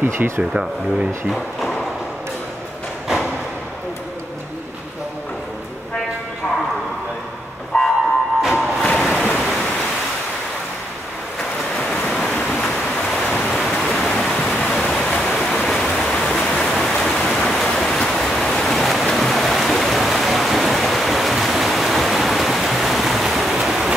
第七水道留言溪。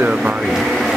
四二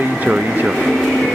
一九一九。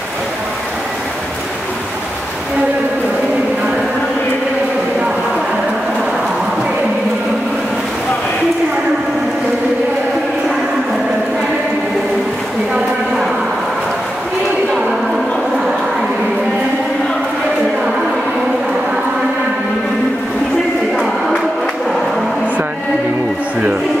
Yeah.